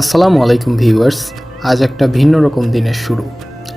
আসসালামু আলাইকুম ভিউয়ার্স, আজ একটা ভিন্ন রকম দিনের শুরু।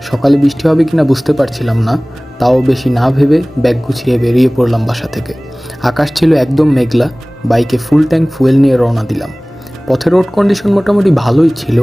সকালে বৃষ্টি হবে কিনা বুঝতে পারছিলাম না, তাও বেশি না ভেবে ব্যাগ গুছিয়ে বেরিয়ে পড়লাম বাসা থেকে। আকাশ ছিল একদম মেঘলা, বাইকে ফুল ট্যাঙ্ক ফুয়েল নিয়ে রওনা দিলাম। পথের রোড কন্ডিশন মোটামুটি ভালোই ছিল,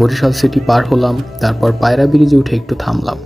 বরিশাল সিটি পার হলাম, তারপর পায়রা ব্রিজে উঠে একটু থামলাম।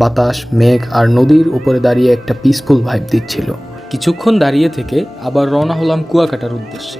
বাতাস, মেঘ আর নদীর উপরে দাঁড়িয়ে একটা পিসফুল ভাইব দিচ্ছিল। কিছুক্ষণ দাঁড়িয়ে থেকে আবার রওনা হলাম কুয়াকাটার উদ্দেশ্যে।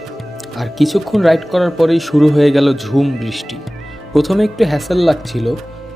আর কিছুক্ষণ রাইড করার পরেই শুরু হয়ে গেল ঝুম বৃষ্টি। প্রথমে একটু হ্যাসেল লাগছিল,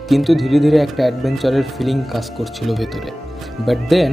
কিন্তু ধীরে ধীরে একটা অ্যাডভেঞ্চারের ফিলিং কাজ করছিল ভেতরে। But then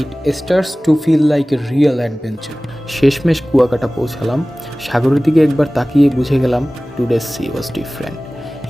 it starts to feel like a real adventure শেষমেশ কুয়াকাটা পৌঁছালাম, সাগরের দিকে একবার তাকিয়ে বুঝে গেলাম today sea was different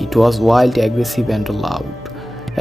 it was wild aggressive and loud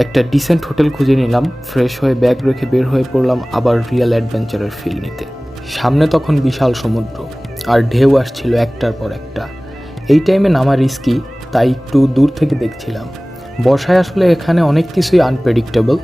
একটা ডিসেন্ট হোটেল খুঁজে নিলাম ফ্রেশ হয়ে ব্যাগ রেখে বের হয়ে পড়লাম আবার রিয়েল অ্যাডভেঞ্চারের ফিল নিতে। সামনে তখন বিশাল সমুদ্র। আর ঢেউ আসছিল একটার পর একটা। এই টাইমে নামা রিস্কি তাই একটু দূর থেকে দেখছিলাম। বর্ষায় আসলে এখানে অনেক কিছুই আনপ্রেডিক্টেবল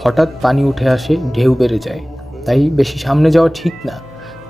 হঠাৎ পানি উঠে আসে, ঢেউ বেড়ে যায়। তাই বেশি সামনে যাওয়া ঠিক না।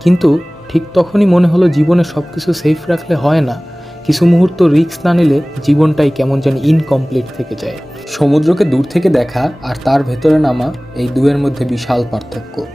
কিন্তু ঠিক তখনই মনে হলো জীবনে সব কিছু সেফ রাখলে হয় না। কিছু মুহূর্ত রিস্ক না নিলে জীবনটাই কেমন যেন ইনকমপ্লিট থেকে যায়। সমুদ্রকে দূর থেকে দেখা আর তার ভেতরে নামা, এই দুয়ের মধ্যে বিশাল পার্থক্য।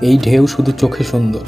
এই ঢেউ শুধু চোখে সুন্দর।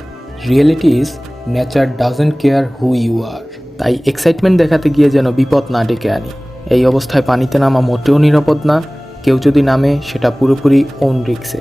Reality is nature doesn't care who you are তাই এক্সাইটমেন্ট দেখাতে গিয়ে যেন বিপদ না ডেকে আনি। এই অবস্থায় পানিতে নামা মোটেও নিরাপদ না। কেউ যদি নামে, সেটা পুরোপুরি ওন রিক্সে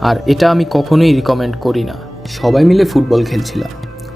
আর এটা আমি কখনোই রিকমেন্ড করি না। সবাই মিলে ফুটবল খেলছিলাম।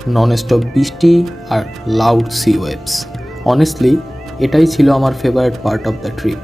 নন স্টপ বৃষ্টি আর লাউড সি ওয়েবস অনেস্টলি এটাই ছিল আমার favourite part of the trip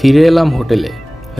ফিরে এলাম হোটেলে।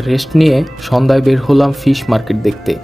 রেস্ট নিয়ে সন্ধ্যায় বের হলাম ফিশ মার্কেট দেখতে।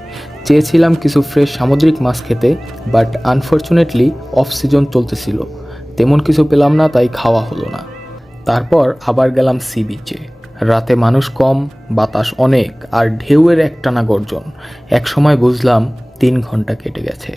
চেয়েছিলাম কিছু ফ্রেশ সামুদ্রিক মাছ খেতে বাট আনফর্চুনেটলি অফ সিজন চলতেছিল। তেমন কিছু পেলাম না, তাই খাওয়া হলো না। তারপর আবার গেলাম সি বিচে রাতে মানুষ কম, বাতাস অনেক, আর ঢেউয়ের একটানা গর্জন। একসময় বুঝলাম তিন ঘণ্টা কেটে গেছে।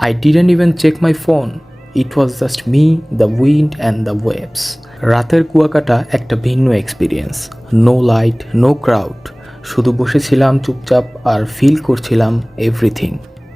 I didn't even check my phone it was just me the wind and the waves রাতের কুয়াকাটা একটা ভিন্ন experience no light no crowd শুধু বসেছিলাম চুপচাপ আর ফিল করছিলাম এভরিথিং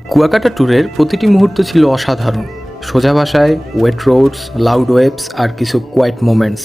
কুয়াকাটা ট্যুরের প্রতিটি মুহূর্ত ছিল অসাধারণ। সোজা বাসায় ওয়েট রোডস লাউড ওয়েবস আর কিছু কোয়াইট মোমেন্টস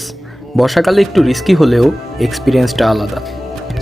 বর্ষাকালে একটু রিস্কি হলেও এক্সপিরিয়েন্সটা আলাদা।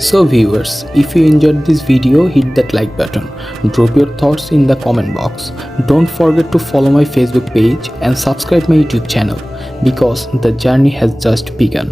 So viewers if you enjoyed this video hit that like button drop your thoughts in the comment box don't forget to follow my Facebook page and subscribe my YouTube channel because the journey has just begun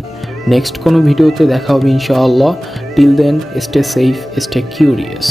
Next কোনো ভিডিওতে দেখা হবে ইনশাআল্লাহ। Till then stay safe stay curious